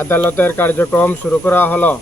আদালতের কার্যক্রম শুরু করা হলো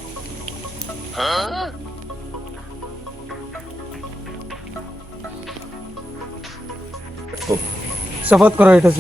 শপথ করো এটা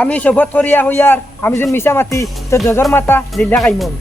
আমি শপথ করিয়া হইয়ার আমি যে মিশা মাতি তো জজর মাতা লিল্লা কাইমন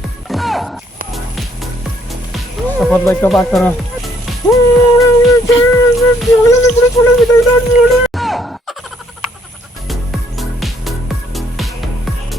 শপথ বাক্য পাঠ করো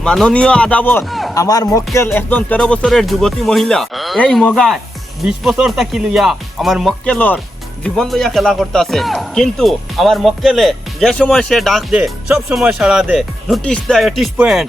মাননীয় আদালত আমার মক্কেল একজন তেরো বছরের যুবতী মহিলা। এই মগায় বিশ বছর থাকি লইয়া আমার মক্কেলর জীবন লইয়া খেলা করতেছে কিন্তু আমার মক্কেলে যে সময় সে ডাক দে সব সময় সাড়া দে নোটিশ দেয় এটিস পয়েন্ট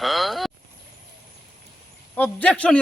অবজেকশন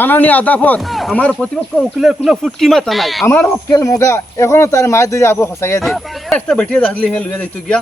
মাননীয় আদালত আমার প্রতিপক্ষ উকিলের কোনো ফুটকি মাথা নাই। আমার মক্কেল মগা এখনও তার মায়ের ধরে আবু হসাইয়া দে। একটা বেটিয়ে হে লুয়ে দিত গিয়া।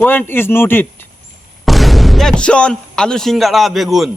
পয়েন্ট ইজ নোটেড অ্যাকশন, আলু, সিঙ্গারা, বেগুন।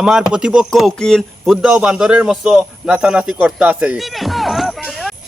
আমার প্রতিপক্ষ উকিল, বুদ্ধ ও বান্দরের মতো নাচানাচি করতে আছে।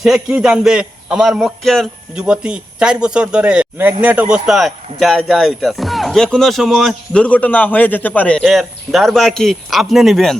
সে কি জানবে? আমার মক্কেল যুবতী চার বছর ধরে ম্যাগনেট অবস্থায় যায় যায় হইতাছে। যে কোনো সময় দুর্ঘটনা হয়ে যেতে পারে। এর দারবা কি আপনি নিবেন।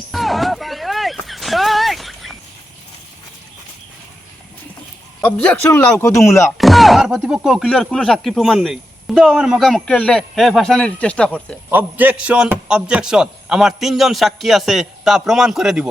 অবজেকশন লাও, কদুমুলা। আমার প্রতিপক্ষ উকিলের কোনো সাক্ষী প্রমাণ নেই। আমার মগা মক্কেল দে হে ফাঁসানির চেষ্টা করছে। অবজেকশন অবজেকশন আমার তিনজন সাক্ষী আছে তা প্রমাণ করে দিব।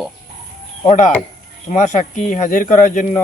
অর্ডার তোমার সাক্ষী হাজির করার জন্য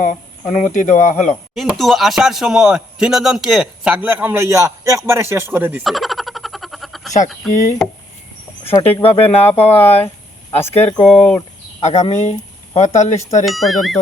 অনুমতি দেওয়া হলো। কিন্তু আসার সময় তিনজনকে ছাগলে কামড়াইয়া একবারে শেষ করে দিছে। সাক্ষী সঠিকভাবে না পাওয়ায় আজকের কোর্ট আগামী পঁয়তাল্লিশ তারিখ পর্যন্ত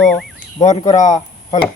বন্ধ করা হলো।